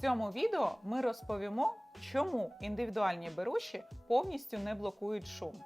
Цьому відео ми розповімо, чому індивідуальні беруші повністю не блокують шум.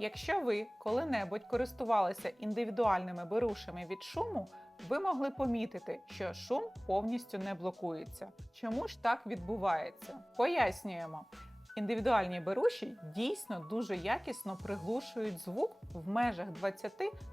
Якщо ви коли-небудь користувалися індивідуальними берушами від шуму, ви могли помітити, що шум повністю не блокується. Чому ж так відбувається? Пояснюємо. Індивідуальні беруші дійсно дуже якісно приглушують звук в межах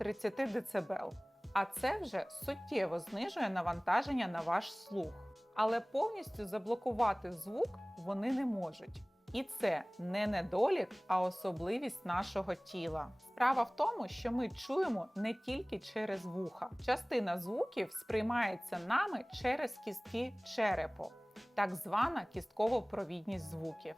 20-30 дБ. А це вже суттєво знижує навантаження на ваш слух. Але повністю заблокувати звук вони не можуть. І це не недолік, а особливість нашого тіла. Справа в тому, що ми чуємо не тільки через вуха. Частина звуків сприймається нами через кістки черепу, так звана кістково-провідність звуків.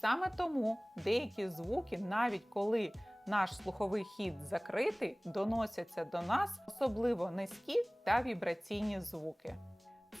Саме тому деякі звуки, навіть коли наш слуховий хід закритий, доносяться до нас особливо низькі та вібраційні звуки.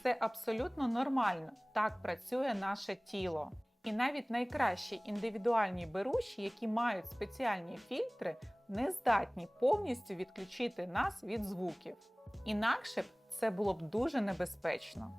Це абсолютно нормально. Так працює наше тіло. І навіть найкращі індивідуальні беруші, які мають спеціальні фільтри, не здатні повністю відключити нас від звуків. Інакше б це було б дуже небезпечно.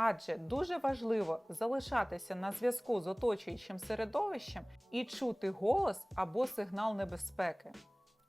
Адже дуже важливо залишатися на зв'язку з оточуючим середовищем і чути голос або сигнал небезпеки.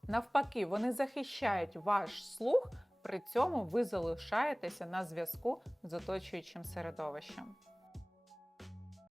Навпаки, вони захищають ваш слух, при цьому ви залишаєтеся на зв'язку з оточуючим середовищем.